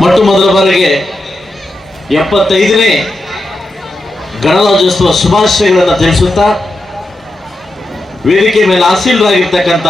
ಮೊಟ್ಟ ಮೊದಲ ಬಾರಿಗೆ ಎಪ್ಪತ್ತೈದನೇ ಗಣರಾಜ್ಯೋತ್ಸವ ಶುಭಾಶಯಗಳನ್ನು ತಿಳಿಸುತ್ತಾ ವೇದಿಕೆ ಮೇಲೆ ಆಸೀನರಾಗಿರ್ತಕ್ಕಂಥ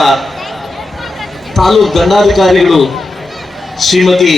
ತಾಲೂಕು ದಂಡಾಧಿಕಾರಿಗಳು ಶ್ರೀಮತಿ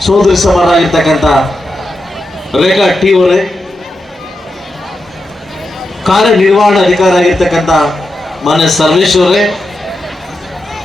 ಸೋದರಿ ಸಮರಾಗಿರ್ತಕ್ಕಂಥ ರೇಖಾ ಟಿ ಅವರೇ, ಕಾರ್ಯನಿರ್ವಹಣಾ ಅಧಿಕಾರಿ ಆಗಿರ್ತಕ್ಕಂಥ ಮಾನ್ಯ ಸರ್ವೇಶ್ವರೇ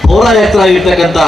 ಪೌರಾಯುಕ್ತರಾಗಿರ್ತಕ್ಕಂಥ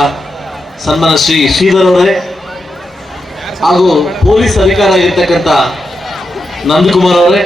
ಸನ್ಮಾನ ಶ್ರೀ ಶ್ರೀಧರ್ ಅವರೇ ಹಾಗೂ ಪೊಲೀಸ್ ಅಧಿಕಾರ ಆಗಿರ್ತಕ್ಕಂಥ ನಂದಕುಮಾರ್ ಅವರೇ,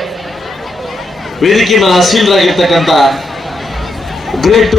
ವೇದಿಕೆ ಮೇಲೆ ಅಶೀಲರಾಗಿರ್ತಕ್ಕಂಥ ಗ್ರೇಟ್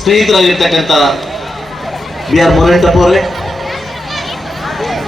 ಸ್ನೇಹಿತರಾಗಿರ್ತಕ್ಕಂಥ ಬಿ ಆರ್ ಮೊರೆಂಟಪ್ಪ ಅವರೇ,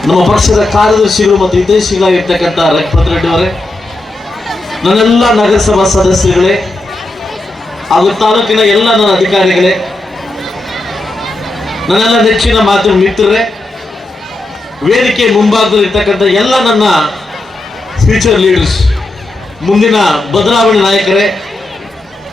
ನಮ್ಮ ಪಕ್ಷದ ಕಾರ್ಯದರ್ಶಿಗಳು ಮತ್ತು ಹಿತೈಷಿಗಳಾಗಿರ್ತಕ್ಕಂಥ ರಘುಪತ್ ರೆಡ್ಡಿ ಅವರೇ, ನನ್ನೆಲ್ಲ ನಗರಸಭಾ ಸದಸ್ಯರುಗಳೇ ಹಾಗೂ ತಾಲೂಕಿನ ಎಲ್ಲ ನನ್ನ ಅಧಿಕಾರಿಗಳೇ, ನನ್ನೆಲ್ಲ ನೆಚ್ಚಿನ ಮಾಧ್ಯಮ ಮಿತ್ರರೇ ವೇದಿಕೆ ಮುಂಭಾಗದಲ್ಲಿ ಇರ್ತಕ್ಕಂಥ ಎಲ್ಲ ನನ್ನ ಫ್ಯೂಚರ್ ಲೀಡರ್ಸ್ ಮುಂದಿನ ಬದಲಾವಣೆ ನಾಯಕರೇ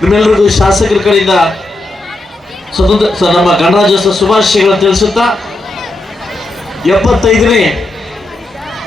ನಿಮ್ಮೆಲ್ಲರಿಗೂ ಶಾಸಕರ ಕಡೆಯಿಂದ ಸ್ವತಂತ್ರ ನಮ್ಮ ಗಣರಾಜ್ಯೋತ್ಸವ ಶುಭಾಶಯಗಳನ್ನು ತಿಳಿಸುತ್ತಾ, ಎಪ್ಪತ್ತೈದನೇ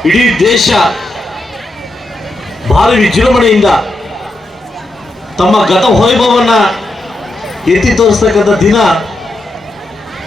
ಇಡೀ ದೇಶ ಭಾರಿ ವಿಜೃಂಭಣೆಯಿಂದ ತಮ್ಮ ಗತ ವೈಭವವನ್ನು ಎತ್ತಿ ತೋರಿಸ್ತಕ್ಕಂಥ ದಿನ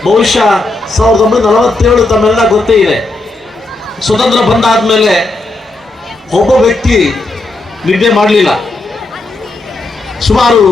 ಬಹುಶಃ ಸಾವಿರದ ಒಂಬೈನೂರ ನಲವತ್ತೇಳು ತಮ್ಮೆಲ್ಲ ಗೊತ್ತೇ ಇದೆ. ಸ್ವತಂತ್ರ ಬಂದಾದ ಮೇಲೆ ಒಬ್ಬ ವ್ಯಕ್ತಿ ನಿದ್ದೆ ಮಾಡಲಿಲ್ಲ. ಸುಮಾರು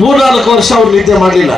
ಮೂರ್ನಾಲ್ಕು ವರ್ಷ ಅವರು ನಿದ್ದೆ ಮಾಡಲಿಲ್ಲ.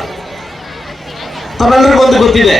ತಮ್ಮೆಲ್ಲರಿಗೊಂದು ಗೊತ್ತಿದೆ.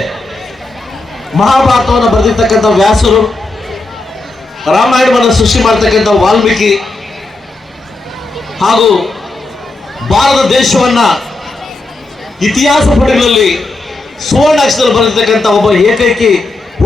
ಮಹಾಭಾರತವನ್ನು ಬರೆದಿರ್ತಕ್ಕಂಥ ವ್ಯಾಸರು, ರಾಮಾಯಣವನ್ನು ಸೃಷ್ಟಿ ಮಾಡ್ತಕ್ಕಂಥ ವಾಲ್ಮೀಕಿ, ಹಾಗೂ ಭಾರತ ದೇಶವನ್ನ ಇತಿಹಾಸ ಪುಟಗಳಲ್ಲಿ ಸುವರ್ಣಾಕ್ಷರದಲ್ಲಿ ಬರೆದಿರ್ತಕ್ಕಂಥ ಒಬ್ಬ ಏಕೈಕಿ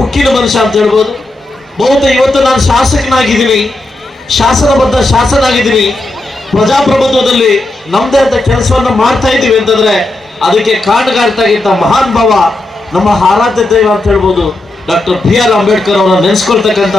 ಉಕ್ಕಿನ ಮನುಷ್ಯ ಅಂತ ಹೇಳ್ಬೋದು. ಬಹುತ ಇವತ್ತು ನಾನು ಶಾಸಕನಾಗಿದ್ದೀನಿ. ಶಾಸನಬದ್ಧ ಶಾಸನ ಆಗಿದ್ದೀನಿ ಪ್ರಜಾಪ್ರಭುತ್ವದಲ್ಲಿ ನಮ್ದೇ ಅಂತ ಕೆಲಸವನ್ನು ಮಾಡ್ತಾ ಇದ್ದೀವಿ ಅಂತಂದ್ರೆ ಅದಕ್ಕೆ ಕಾರಣಗಾರ್ತಾಗಿದ್ದ ಮಹಾನ್ ಭಾವ ನಮ್ಮ ಆರಾಧ್ಯ ದೈವ ಅಂತ ಹೇಳ್ಬೋದು. ಡಾಕ್ಟರ್ ಬಿ ಆರ್ ಅಂಬೇಡ್ಕರ್ ಅವರನ್ನ ನೆನೆಸ್ಕೊಳ್ತಕ್ಕಂಥ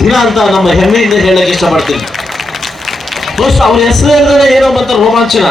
ದಿನ ಅಂತ ನಮ್ಮ ಹೆಮ್ಮೆಯಿಂದ ಹೇಳಕ್ಕೆ ಇಷ್ಟಪಡ್ತೀನಿ. ಬಹುಶಃ ಅವ್ರ ಹೆಸರು ಏನೋ ಬಂತ ರೋಮಾಂಚನ.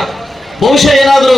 ಬಹುಶಃ ಏನಾದರೂ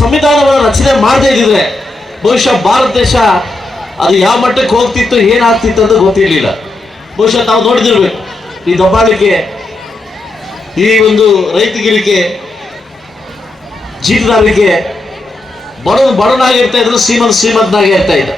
ಸಂವಿಧಾನವನ್ನು ರಚನೆ ಮಾಡದೇ ಇದ್ದಿದ್ರೆ ಬಹುಶಃ ಭಾರತ ದೇಶ ಅದು ಯಾವ ಮಟ್ಟಕ್ಕೆ ಹೋಗ್ತಿತ್ತು ಏನಾಗ್ತಿತ್ತು ಅಂತ ಗೊತ್ತಿರಲಿಲ್ಲ. ಬಹುಶಃ ತಾವು ನೋಡಿದಿರ್ಬೇಕು. ಈ ದಬ್ಬಾಳಿಕೆ, ಈ ಒಂದು ರೈತಗಿರಿಕೆ ಜೀತದಾರಿಕೆ ಬಡವನು ಬಡವನಾಗಿರ್ತಾ ಇದ್ರು, ಶ್ರೀಮಂತ ಶ್ರೀಮಂತನಾಗಿ ಇರ್ತಾ ಇದ್ದ.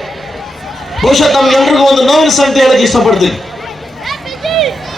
ಬಹುಶಃ ತಮ್ಗೆಲ್ರಿಗೂ ಒಂದು ನೋವಿನ ಸಂತೆ ಹೇಳಕ್ಕೆ ಇಷ್ಟಪಡ್ತೀನಿ.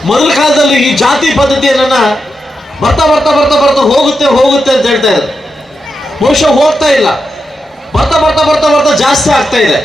ಮೊದಲ ಕಾಲದಲ್ಲಿ ಈ ಜಾತಿ ಪದ್ಧತಿಯನ್ನ ಬರ್ತಾ ಬರ್ತಾ ಬರ್ತಾ ಬರ್ತಾ ಹೋಗುತ್ತೆ ಹೋಗುತ್ತೆ ಅಂತ ಹೇಳ್ತಾ ಇದ್ದಾರೆ ಬಹುಶಃ ಹೋಗ್ತಾ ಇಲ್ಲ. ಬರ್ತಾ ಬರ್ತಾ ಬರ್ತಾ ಬರ್ತಾ ಜಾಸ್ತಿ ಆಗ್ತಾ ಇದೆ.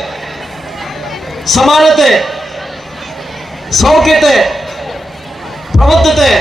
ಸಮಾನತೆ, ಸೌಖ್ಯತೆ, ಪ್ರಬುದ್ಧತೆ,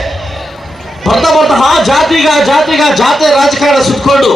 ಬರ್ತಾ ಬರ್ತಾ ಆ ಜಾತಿಗ ಜಾತಿಗ ಜಾತಿ ರಾಜಕಾರಣ ಸುತ್ಕೊಂಡು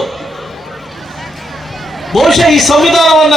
ಬಹುಶಃ ಈ ಸಂವಿಧಾನವನ್ನ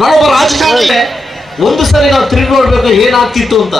ನಾನೊಬ್ಬ ರಾಜಕಾರಣಕ್ಕೆ ಒಂದು ಸರಿ ನಾವು ತಿರುಗಿ ನೋಡ್ಬೇಕು ಏನಾಗ್ತಿತ್ತು ಅಂತ.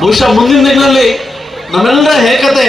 ಬಹುಶಃ ಮುಂದಿನ ದಿನಗಳಲ್ಲಿ ನಮ್ಮೆಲ್ಲರ ಏಕತೆ,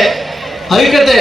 ಐಕ್ಯತೆ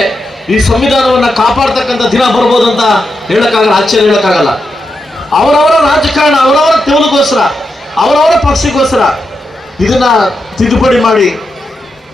ಈ ಸಂವಿಧಾನವನ್ನ ಕಾಪಾಡ್ತಕ್ಕಂಥ ದಿನ ಬರ್ಬೋದು ಅಂತ ಹೇಳಕ್ಕಾಗಲ್ಲ, ಆಶ್ಚರ್ಯ ಹೇಳಕ್ಕಾಗಲ್ಲ. ಅವರವರ ರಾಜಕಾರಣ, ಅವರವರ ತೆವಲಿಗೋಸ್ಕರ ಅವರವರ ಪಕ್ಷಕ್ಕೋಸ್ಕರ ಇದನ್ನ ತಿದ್ದುಪಡಿ ಮಾಡಿ,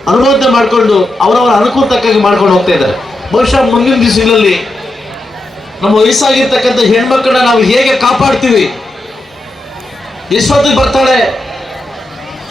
ಅನುಮೋದನೆ ಮಾಡಿಕೊಂಡು ಅವರವರ ಅನುಕೂಲ ತಕ್ಕಾಗಿ ಮಾಡ್ಕೊಂಡು ಹೋಗ್ತಾ ಇದ್ದಾರೆ. ಬಹುಶಃ ಮುಂದಿನ ದಿವಸಗಳಲ್ಲಿ ನಮ್ಮ ವಯಸ್ಸಾಗಿರ್ತಕ್ಕಂಥ ಹೆಣ್ಮಕ್ಕಳನ್ನ ನಾವು ಹೇಗೆ ಕಾಪಾಡ್ತೀವಿ? ಎಷ್ಟೊತ್ತಿಗೆ ಬರ್ತಾಳೆ.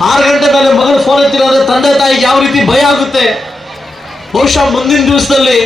ಆರು ಗಂಟೆ ಮೇಲೆ ಮಗಳು ಫೋನ್ ಎತ್ತಿರೋದ್ರೆ ತಂದೆ ತಾಯಿಗೆ ಯಾವ ರೀತಿ ಭಯ ಆಗುತ್ತೆ? ಬಹುಶಃ ಮುಂದಿನ ದಿವಸದಲ್ಲಿ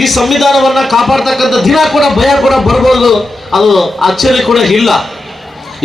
ಈ ಸಂವಿಧಾನವನ್ನ ಕಾಪಾಡ್ತಕ್ಕಂಥ ದಿನ ಕೂಡ ಭಯ ಕೂಡ ಬರ್ಬೋದು. ಅದು ಅಚ್ಚರಿ ಕೂಡ ಇಲ್ಲ.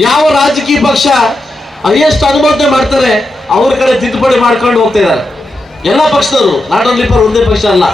ಯಾವ ರಾಜಕೀಯ ಪಕ್ಷ ಹೈಯೆಸ್ಟ್ ಅನುಮೋದನೆ ಮಾಡ್ತಾರೆ, ಅವ್ರ ಕಡೆ ತಿದ್ದುಪಡಿ ಮಾಡ್ಕೊಂಡು ಹೋಗ್ತಾ ಇದ್ದಾರೆ. ಎಲ್ಲ ಪಕ್ಷದವರು ನಾಟ್ ಓನ್ಲಿ ಫಾರ್ ಒಂದೇ ಪಕ್ಷ ಅಲ್ಲ.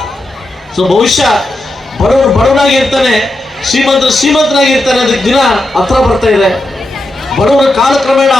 ಸೊ ಬಹುಶಃ ಬಡವರು ಬಡವನಾಗಿರ್ತಾನೆ, ಶ್ರೀಮಂತರು ಶ್ರೀಮಂತನಾಗಿರ್ತಾನೆ ಅದಕ್ಕೆ ದಿನ ಹತ್ರ ಬರ್ತಾ ಇದೆ. ಬಡವರ ಕಾಲಕ್ರಮೇಣ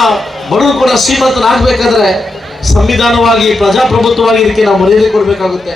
ಬಡವರು ಕೂಡ ಶ್ರೀಮಂತನಾಗಬೇಕಾದ್ರೆ ಸಂವಿಧಾನವಾಗಿ, ಪ್ರಜಾಪ್ರಭುತ್ವವಾಗಿ ಇದಕ್ಕೆ ನಾವು ಮರ್ಯಾದೆ ಕೊಡಬೇಕಾಗುತ್ತೆ.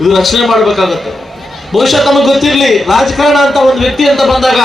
ಇದು ರಕ್ಷಣೆ ಮಾಡಬೇಕಾಗುತ್ತೆ. ಬಹುಶಃ ತಮಗೆ ಗೊತ್ತಿರಲಿ, ರಾಜಕಾರಣ ಅಂತ ಒಂದು ವ್ಯಕ್ತಿ ಅಂತ ಬಂದಾಗ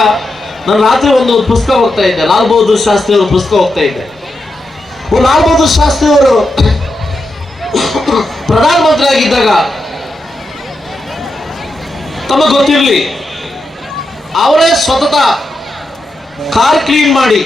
ನಾನು ರಾತ್ರಿ ಒಂದು ಪುಸ್ತಕ ಹೋಗ್ತಾ ಇದ್ದೆ. ಲಾಲ್ ಬಹದ್ದೂರ್ ಶಾಸ್ತ್ರಿ ಅವರ ಪುಸ್ತಕ ಹೋಗ್ತಾ ಇದ್ದೆ. ಲಾಲ್ ಬಹದ್ದೂರ್ ಶಾಸ್ತ್ರಿ ಅವರು ಪ್ರಧಾನಮಂತ್ರಿ ಆಗಿದ್ದಾಗ ತಮಗೆ ಗೊತ್ತಿರಲಿ, ಅವರೇ ಸ್ವತಃ ಕಾರ್ ಕ್ಲೀನ್ ಮಾಡಿ,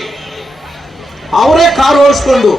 ಅವರೇ ಕಾರ್ ಓಡಿಸ್ಕೊಂಡು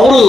ಅವರು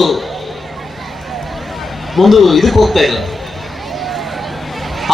ಒಂದು ಇದಕ್ಕೆ ಹೋಗ್ತಾ ಇದ್ರು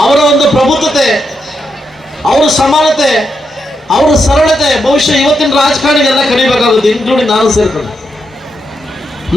ಅವರ ಒಂದು ಪ್ರಬುದ್ಧತೆ, ಅವರ ಸಮಾನತೆ, ಅವರ ಸರಳತೆ ಬಹುಶಃ ಇವತ್ತಿನ ರಾಜಕಾರಣಿಗೆಲ್ಲ ಕಲಿಬೇಕಾಗುತ್ತೆ ಇನ್ಕ್ಲೂಡಿಂಗ್ ನಾನು ಸೇರ್ಕೊಂಡು.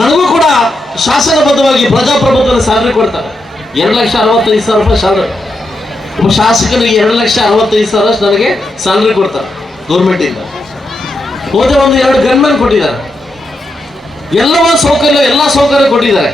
ನನಗೂ ಕೂಡ ಶಾಸನಬದ್ಧವಾಗಿ ಪ್ರಜಾಪ್ರಭುತ್ವದ ಸ್ಯಾಲ್ರಿ ಕೊಡ್ತಾರೆ. ಎರಡು ಲಕ್ಷ ಅರವತ್ತೈದು ಸಾವಿರ ರೂಪಾಯಿ ಸ್ಯಾಲರಿ. ಒಬ್ಬ ಶಾಸಕನಿಗೆ ಎರಡು ಲಕ್ಷ ಅರವತ್ತೈದು ಸಾವಿರ ನನಗೆ ಸ್ಯಾಲ್ರಿ ಕೊಡ್ತಾರೆ ಗೌರ್ಮೆಂಟಿಂದ ಹೋದ ಒಂದು ಎರಡು ಗನ್ಮೆನ್ ಕೊಟ್ಟಿದ್ದಾರೆ. ಎಲ್ಲವೂ ಸೌಕರ್ಯ, ಎಲ್ಲ ಸೌಕರ್ಯ ಕೊಟ್ಟಿದ್ದಾರೆ.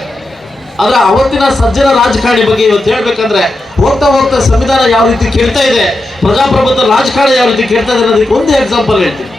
ಆದ್ರೆ ಅವತ್ತಿನ ಸಜ್ಜನ ರಾಜಕಾರಣಿ ಬಗ್ಗೆ ಇವತ್ತು ಹೇಳ್ಬೇಕಂದ್ರೆ ಹೋಗ್ತಾ ಹೋಗ್ತಾ ಸಂವಿಧಾನ ಯಾವ ರೀತಿ ಕೇಳ್ತಾ ಇದೆ, ಪ್ರಜಾಪ್ರಭುತ್ವ ರಾಜಕಾರಣ ಯಾವ ರೀತಿ ಕೇಳ್ತಾ ಇದೆ ಅನ್ನೋದಕ್ಕೆ ಒಂದು ಎಕ್ಸಾಂಪಲ್ ಹೇಳ್ತೀನಿ.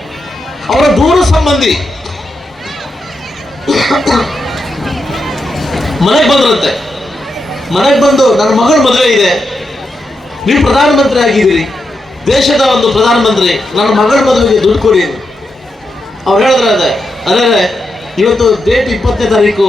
ಅವರ ದೂರ ಸಂಬಂಧಿ ಮನೆಗೆ ಬಂದ್ರಂತೆ. ಮನೆಗೆ ಬಂದು ನನ್ನ ಮಗಳ ಮದುವೆ ಇದೆ. ನೀವು ಪ್ರಧಾನಮಂತ್ರಿ ಆಗಿದ್ದೀರಿ. ದೇಶದ ಒಂದು ಪ್ರಧಾನಮಂತ್ರಿ, ನನ್ನ ಮಗಳ ಮದುವೆಗೆ ದುಡ್ಡು ಕೊಡಿ. ಅವ್ರು ಹೇಳಿದ್ರೆ ಅದೇ ಅದೇ ಇವತ್ತು ಡೇಟ್ ಇಪ್ಪತ್ತನೇ ತಾರೀಕು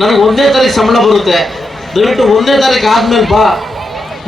ನನಗೆ ಒಂದೇ ತಾರೀಕು ಸಂಬಳ ಬರುತ್ತೆ. ದಯವಿಟ್ಟು ಒಂದೇ ತಾರೀಕು ಆದ್ಮೇಲೆ ಬಾ.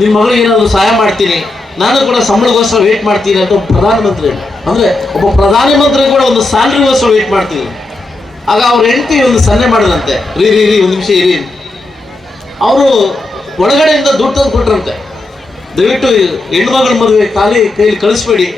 ನಿಮ್ಮ ಮಗಳಿಗೆ ಏನಾದರೂ ಸಹಾಯ ಮಾಡ್ತೀನಿ. ನಾನು ಕೂಡ ಸಂಬಳಗೋಸ್ಕರ ವೇಟ್ ಮಾಡ್ತೀನಿ ಅಂತ ಪ್ರಧಾನಮಂತ್ರಿ ಅಂದರೆ ಒಬ್ಬ ಪ್ರಧಾನಮಂತ್ರಿ ಕೂಡ ಒಂದು ಸ್ಯಾಲ್ರಿಗೋಸ್ಕರ ವೇಟ್ ಮಾಡ್ತೀನಿ. ಆಗ ಅವ್ರ ಹೆಂಡತಿ ಒಂದು ಸನ್ನೆ ಮಾಡಿದಂತೆ. ರೀ ರೀ ರೀ, ಒಂದು ನಿಮಿಷ ಇರಿ. ಅವರು ಒಳಗಡೆಯಿಂದ ದುಡ್ಡು ತಂದು ಕೊಟ್ರಂತೆ. ದಯವಿಟ್ಟು ಹೆಣ್ಮಗಳ ಮದುವೆ ಖಾಲಿ ಕೈಲಿ ಕಳಿಸ್ಬೇಡಿ.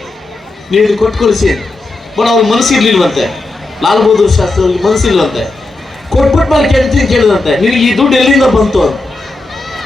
ನೀವು ಕೊಟ್ಟು ಕಳಿಸಿ ಬಟ್ ಅವ್ರ ಮನಸ್ಸಿರ್ಲಿಲ್ವಂತೆ. ಲಾಲ್ ಬಹದ್ದೂರ್ ಶಾಸ್ತ್ರಿ ಅವ್ರಿಗೆ ಮನಸ್ಸಿಲ್ವಂತೆ. ಕೊಟ್ಬಿಟ್ಟು ಮೇಲೆ ಕೇಳ್ತೀನಿ ಕೇಳಿದಂತೆ. ನಿನಗೆ ಈ ದುಡ್ಡು ಎಲ್ಲಿಂದ ಬಂತು ಅಂತ.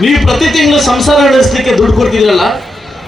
ನೀವು ಪ್ರತಿ ತಿಂಗಳು ಸಂಸಾರ ನಡೆಸಲಿಕ್ಕೆ ದುಡ್ಡು ಕೊಡ್ತಿದ್ರಲ್ಲ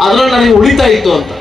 ಅದರಲ್ಲಿ ನನಗೆ ಉಳಿತಾ ಇತ್ತು ಅಂತ.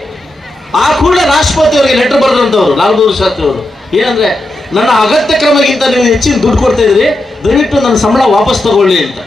ಆ ಕೂಡಲೇ ರಾಷ್ಟ್ರಪತಿ ಅವರಿಗೆ ಲೆಟರ್ ಬರೆದಂಥವ್ರು ಲಾಲ್ ಬಹದ್ದೂರ್ ಶಾಸ್ತ್ರಿ ಅವರು. ಏನಂದ್ರೆ, ನನ್ನ ಅಗತ್ಯ ಕ್ರಮಕ್ಕಿಂತ ನೀವು ಹೆಚ್ಚಿನ ದುಡ್ಡು ಕೊಡ್ತಾ ಇದ್ರಿ ದಯವಿಟ್ಟು ನನ್ನ ಸಂಬಳ ವಾಪಸ್ ತಗೊಳ್ಳಿ ಅಂತ.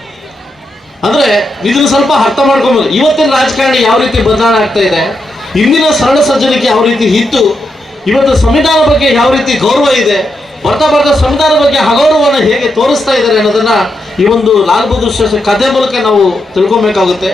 ಅಂದ್ರೆ, ಇದನ್ನ ಸ್ವಲ್ಪ ಅರ್ಥ ಮಾಡ್ಕೊಬೋದು. ಇವತ್ತಿನ ರಾಜಕಾರಣಿ ಯಾವ ರೀತಿ ಬದಲಾವಣೆ ಆಗ್ತಾ ಇದೆ ಇಂದಿನ ಸರಳ ಸಜ್ಜನಿಕೆ ಯಾವ ರೀತಿ ಇತ್ತು ಇವತ್ತು ಸಂವಿಧಾನ ಬಗ್ಗೆ ಯಾವ ರೀತಿ ಗೌರವ ಇದೆ ಬರ್ತಾ ಬರ್ತಾ ಸಂವಿಧಾನದ ಬಗ್ಗೆ ಅಗೌರವನ್ನು ಹೇಗೆ ತೋರಿಸ್ತಾ ಇದ್ದಾರೆ ಅನ್ನೋದನ್ನ ಈ ಒಂದು ಲಾಲ್ ಬಹದ್ದೂರ್ ಶಾಸ್ತ್ರಿ ಕಥೆ ಮೂಲಕ ನಾವು ತಿಳ್ಕೊಬೇಕಾಗುತ್ತೆ.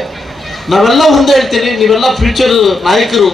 ನಾವೆಲ್ಲ ಮುಂದೆ ಹೇಳ್ತೀನಿ, ನೀವೆಲ್ಲ ಫ್ಯೂಚರ್ ನಾಯಕರು,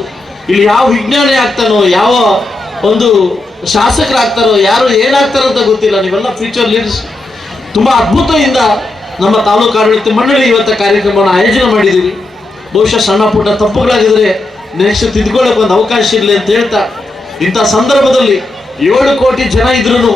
ಇಲ್ಲಿ ಯಾವ ವಿಜ್ಞಾನಿ ಆಗ್ತಾನೋ, ಯಾವ ಒಂದು ಶಾಸಕರಾಗ್ತಾರೋ, ಯಾರು ಏನಾಗ್ತಾರೋ ಅಂತ ಗೊತ್ತಿಲ್ಲ. ನೀವೆಲ್ಲ ಫ್ಯೂಚರ್ ಲೀಡರ್ಸ್ ತುಂಬ ಅದ್ಭುತದಿಂದ ನಮ್ಮ ತಾಲೂಕು ಆಡಳಿತ ಮಂಡಳಿ ಇವತ್ತ ಕಾರ್ಯಕ್ರಮವನ್ನು ಆಯೋಜನೆ ಮಾಡಿದ್ದೀವಿ ಬಹುಶಃ ಸಣ್ಣ ಪುಟ್ಟ ತಪ್ಪುಗಳಾಗಿದ್ರೆ ನೆಕ್ಸ್ಟ್ ತಿದ್ಕೊಳ್ಳೋಕೆ ಒಂದು ಅವಕಾಶ ಇರಲಿ ಅಂತ ಹೇಳ್ತಾ, ಇಂಥ ಸಂದರ್ಭದಲ್ಲಿ ಏಳು ಕೋಟಿ ಜನ ಇದ್ರು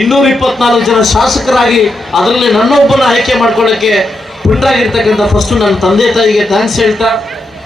ಇನ್ನೂರ ಇಪ್ಪತ್ನಾಲ್ಕು ಜನ ಶಾಸಕರಾಗಿ ಅದರಲ್ಲಿ ನನ್ನೊಬ್ಬನ ಆಯ್ಕೆ ಮಾಡ್ಕೊಳ್ಳೋಕ್ಕೆ ಪುಂಡ್ರಾಗಿರ್ತಕ್ಕಂಥ ಫಸ್ಟ್ ನನ್ನ ತಂದೆ ತಾಯಿಗೆ ಥ್ಯಾಂಕ್ಸ್ ಹೇಳ್ತಾ,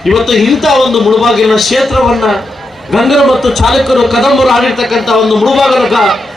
ಇವತ್ತು ಇಂಥ ಒಂದು ಮುಳುಬಾಗಿಲಿನ ಕ್ಷೇತ್ರವನ್ನ ಗಂಗರು ಮತ್ತು ಚಾಲಕರು ಕದಂಬರು ಆಡಿರ್ತಕ್ಕಂಥ ಒಂದು ಮುಳುಬಾಗಲ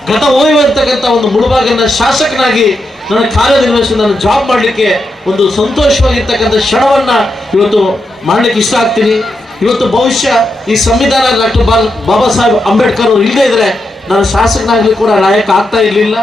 ಗತ ಹೋಗಿರ್ತಕ್ಕಂಥ ಒಂದು ಮುಳುಬಾಗಿಲಿನ ಶಾಸಕನಾಗಿ ನನ್ನ ಕಾರ್ಯನಿರ್ವಹಿಸಿ ನಾನು ಜಾಬ್ ಮಾಡಲಿಕ್ಕೆ ಒಂದು ಸಂತೋಷವಾಗಿರ್ತಕ್ಕಂಥ ಕ್ಷಣವನ್ನ ಇವತ್ತು ಮಾಡಲಿಕ್ಕೆ ಇಷ್ಟ ಆಗ್ತೀನಿ. ಇವತ್ತು ಬಹುಶಃ ಈ ಸಂವಿಧಾನ ಡಾಕ್ಟರ್ ಬಾಬಾ ಸಾಹೇಬ್ ಅಂಬೇಡ್ಕರ್ ಅವರು ಇಲ್ಲದೇ ಇದ್ರೆ ನಾನು ಶಾಸಕನಾಗಲಿ ಕೂಡ ನಾಯಕ ಆಗ್ತಾ ಇರಲಿಲ್ಲ.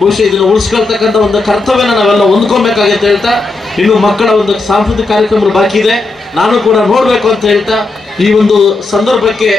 ಬಹುಶಃ ಇದನ್ನು ಉಳಿಸ್ಕೊಳ್ತಕ್ಕಂಥ ಒಂದು ಕರ್ತವ್ಯನ ನಾವೆಲ್ಲ ಹೊಂದ್ಕೊಬೇಕಾಗತ್ತೆ ಹೇಳ್ತಾ, ಇನ್ನು ಮಕ್ಕಳ ಒಂದು ಸಾಂಸ್ಕೃತಿಕ ಕಾರ್ಯಕ್ರಮ ಬಾಕಿ ಇದೆ. ನಾನು ಕೂಡ ನೋಡಬೇಕು ಅಂತ ಹೇಳ್ತಾ, ಈ ಒಂದು ಸಂದರ್ಭಕ್ಕೆ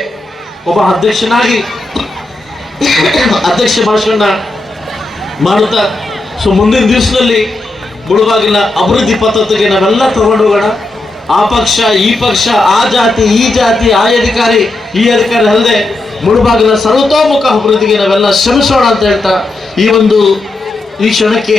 ಒಬ್ಬ ಅಧ್ಯಕ್ಷನಾಗಿ ಅಧ್ಯಕ್ಷ ಭಾಷಣ ಮಾಡುತ್ತಾ, ಸೊ ಮುಂದಿನ ದಿವಸದಲ್ಲಿ ಮುಳುಬಾಗಿಲ ಅಭಿವೃದ್ಧಿ ಪದ್ಧತಿಗೆ ನಾವೆಲ್ಲ ತಗೊಂಡು ಹೋಗೋಣ ಆ ಪಕ್ಷ, ಈ ಪಕ್ಷ, ಆ ಜಾತಿ, ಈ ಜಾತಿ, ಆ ಅಧಿಕಾರಿ, ಈ ಅಧಿಕಾರಿ ಅಲ್ಲದೆ ಮುಳುಬಾಗಿಲ ಸರ್ವತೋಮುಖ ಅಭಿವೃದ್ಧಿಗೆ ನಾವೆಲ್ಲ ಶ್ರಮಿಸೋಣ ಅಂತ ಹೇಳ್ತಾ ಈ ಒಂದು ಈ ಕ್ಷಣಕ್ಕೆ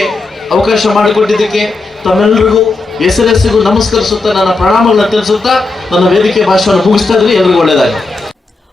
ಅವಕಾಶ ಮಾಡಿಕೊಟ್ಟಿದ್ದಕ್ಕೆ ತಮ್ಮೆಲ್ಲರಿಗೂ ಹೆಸರೆಸಿಗೂ ನಮಸ್ಕರಿಸುತ್ತಾ ನನ್ನ ಪ್ರಣಾಮಗಳನ್ನು ತಿಳಿಸುತ್ತಾ ನನ್ನ ವೇದಿಕೆ ಭಾಷೆಯನ್ನು ಮುಗಿಸ್ತಾ ಇದ್ರೆ, ಎಲ್ರಿಗೂ ಒಳ್ಳೆಯದಾಗಿ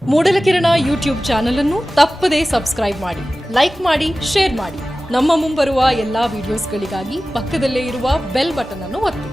ಮೂಡಲಕಿರಣ ಯೂಟ್ಯೂಬ್ ಚಾನಲ್ ಅನ್ನು ತಪ್ಪದೇ ಸಬ್ಸ್ಕ್ರೈಬ್ ಮಾಡಿ, ಲೈಕ್ ಮಾಡಿ, ಶೇರ್ ಮಾಡಿ. ನಮ್ಮ ಮುಂಬರುವ ಎಲ್ಲಾ ವಿಡಿಯೋಸ್ಗಳಿಗಾಗಿ ಪಕ್ಕದಲ್ಲೇ ಇರುವ ಬೆಲ್ ಬಟನ್ ಅನ್ನು ಒತ್ತಿ.